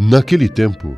Naquele tempo,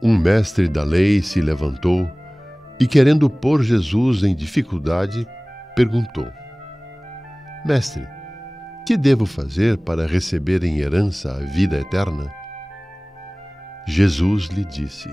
um mestre da lei se levantou e, querendo pôr Jesus em dificuldade, perguntou: Mestre, que devo fazer para receber em herança a vida eterna? Jesus lhe disse: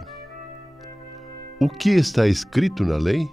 O que está escrito na lei?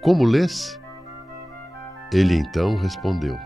Como lês? Ele então respondeu: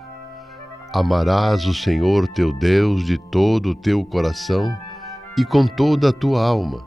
Amarás o Senhor teu Deus de todo o teu coração e com toda a tua alma,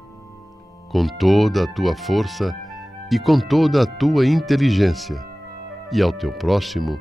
com toda a tua força e com toda a tua inteligência, e ao teu próximo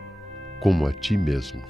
como a ti mesmo.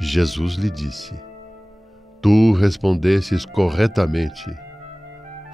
Jesus lhe disse: Tu respondestes corretamente.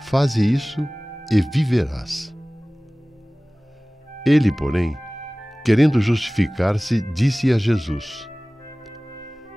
Faze isso e viverás. Ele, porém, querendo justificar-se, disse a Jesus: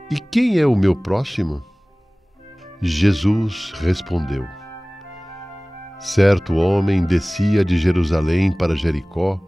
E quem é o meu próximo? Jesus respondeu: Certo homem descia de Jerusalém para Jericó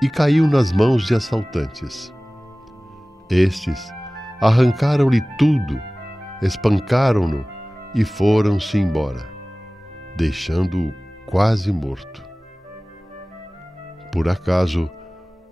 e caiu nas mãos de assaltantes. Estes arrancaram-lhe tudo, espancaram-no e foram-se embora, deixando-o quase morto. Por acaso,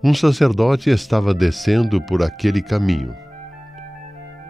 um sacerdote estava descendo por aquele caminho.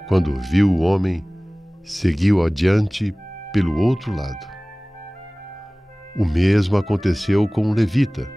Quando viu o homem, seguiu adiante pelo outro lado. O mesmo aconteceu com um levita.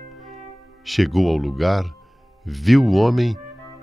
Chegou ao lugar, viu o homem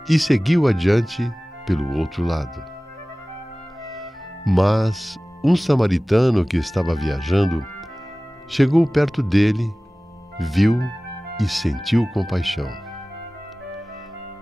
e seguiu adiante pelo outro lado. Mas um samaritano que estava viajando chegou perto dele, viu e sentiu compaixão.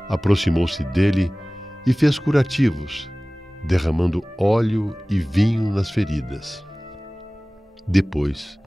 Aproximou-se dele e fez curativos derramando óleo e vinho nas feridas. Depois,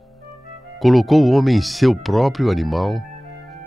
colocou o homem em seu próprio animal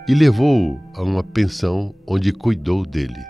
e levou-o a uma pensão onde cuidou dele.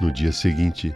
No dia seguinte,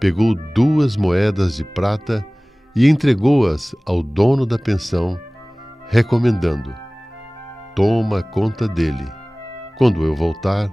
pegou duas moedas de prata e entregou-as ao dono da pensão, recomendando: Toma conta dele. Quando eu voltar,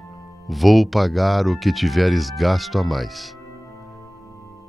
vou pagar o que tiveres gasto a mais.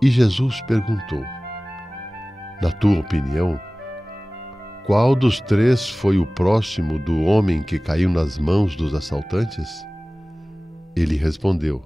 E Jesus perguntou: Na tua opinião, qual dos três foi o próximo do homem que caiu nas mãos dos assaltantes? Ele respondeu: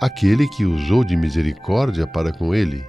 Aquele que usou de misericórdia para com ele.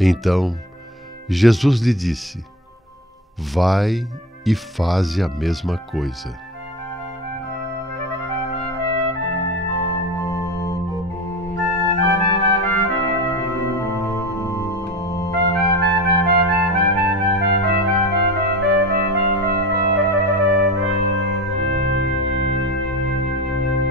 Então Jesus lhe disse: Vai e faze a mesma coisa.